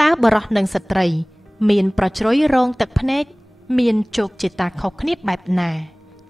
តើបរោះនិងស្ត្រី មានប្រជ្រុយរងទឹកភ្នែកមានជោគជតាខុសគ្នាបែបណា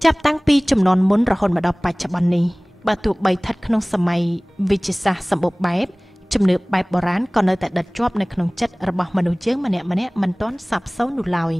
ចាប់តាំងពីចំនួនមុនរហូតមកដល់បច្ចុប្បន្ននេះបើទោះបីស្ថិតក្នុងសម័យវិទ្យាសាស្ត្រសម្បូរបែបជំនឿបែបបុរាណក៏នៅតែដិតជាប់នៅក្នុងចិត្តរបស់មនុស្សយើងម្នាក់ម្នាក់មិនទាន់សាបសូន្យនោះឡើយ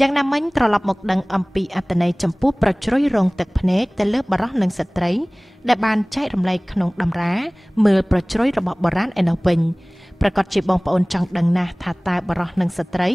យ៉ាងណាមិញត្រឡប់មកដឹងអំពីអត្តន័យចំពោះប្រជ្រុយរងទឹកភ្នែកទៅលើបរោះនិងស្ត្រី ដែលបានចែករំលែកក្នុងតម្រាមើលប្រជ្រុយរបស់បុរាណឯនោះវិញប្រកាសជាបងប្អូនចង់ដឹងណាស់ថាតើបរោះនិងស្ត្រី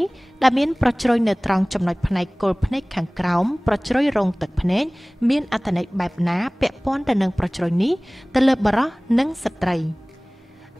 ដែលមានប្រជ្រុយនៅត្រង់ចំណុចផ្នែកគល់ភ្នែកខាងក្រោមប្រជ្រុយរងទឹកភ្នែកមានអត្ថន័យបែបណាពាក់ព័ន្ធទៅនឹងប្រជ្រុយនេះទៅលើបរោះនិងស្ត្រី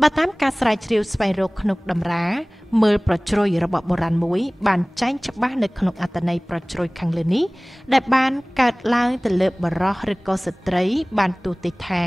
បើតាមការស្រាវជ្រាវស្វែងរកក្នុងតម្រាមើលប្រជ្រុយរបស់បុរាណមួយ បានចែងច្បាស់នៅក្នុងអត្តន័យប្រជ្រុយខាងលើនេះ ដែលបានកើតឡើងទៅលើបរោះឬក៏ស្ត្រី បានទូទិថា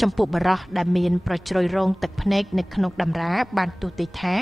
ចំពោះបរោះដែលមានប្រជ្រុយរងទឹកភ្នែកនៅក្នុងតម្រា បានទូទិថា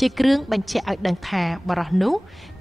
ជាគ្រឿងបញ្ជាក់ឲ្យដឹងថាបរោះនោះ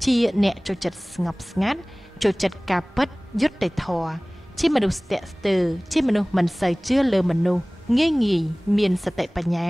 ជាអ្នកចូលចិត្តស្ងប់ស្ងាត់ចូលចិត្តការពិតយុត្តិធម៌ជាមនុស្សស្ទាក់ស្ទើរជាមនុស្សមិនសូវជឿលើមនុស្ស ងាយងាយមានសតិបញ្ញា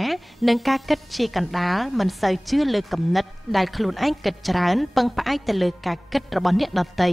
និងការគិតជាកណ្ដាលមិនសូវជឿលើគំនិត ដែលខ្លួនឯងគិតច្រើនពឹងផ្អែកទៅលើការគិតរបស់អ្នកដទៃ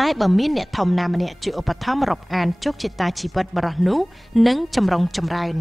តែបើមានអ្នកធំណាម្នាក់ជួយឧបត្ថម្ភរាប់អានជោគជតាជីវិតបរោះនោះនឹងចម្រុងចម្រើន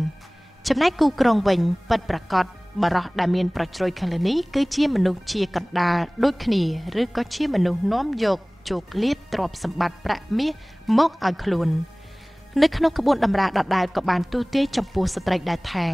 ចំណែកគូក្រុងវិញពិតប្រាកដបរោះដែលមានប្រជ្រុយខាងលើនេះគឺជាមនុស្សជាកណ្ដាលដូចគ្នាឬក៏ជាមនុស្សនាំយកជោគលាភទ្រព្យសម្បត្តិប្រាក់មាសមកឲ្យខ្លួន។ នៅក្នុងក្បួនតម្រាដដែលក៏បានទូទាយចំពោះស្ត្រីដែរថា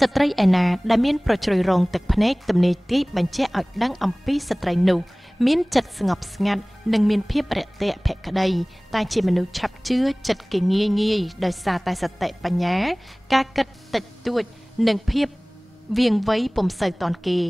ស្ត្រីឯណាដែលមានប្រជ្រុយរងទឹកភ្នែកទំនេរទីបញ្ជាក់ឲ្យដឹងអំពីស្ត្រីនោះមានចិត្តស្ងប់ស្ងាត់និងមានភាពរយៈភក្តីតែជាមនុស្សឆាប់ជឿចិត្តគេងាយងាយដោយសារតែសតិបញ្ញា ការគិតតិចតួចនិងភាពវាងវៃពុំសូវតន់គេ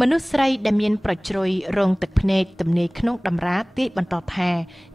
មនុស្សស្រីដែលមានប្រជ្រុយរងទឹកភ្នែកទំនេរក្នុងតម្រាទាយបន្តថា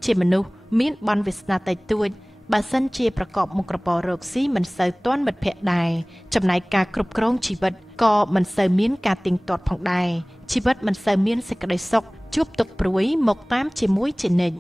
ជាមនុស្សមានបនវាសនាតិចតួច បើសិនជាប្រកបមុខរបររកស៊ីមិនសូវទាន់មិត្តភ័ក្តិដែរចំណែកការគ្រប់គ្រងជីវិតក៏មិនសូវមានការទៀងទាត់ផងដែរជីវិតមិនសូវមានសេចក្តីសុខជួបទុកព្រួយមកតាមជាមួយជានិច្ច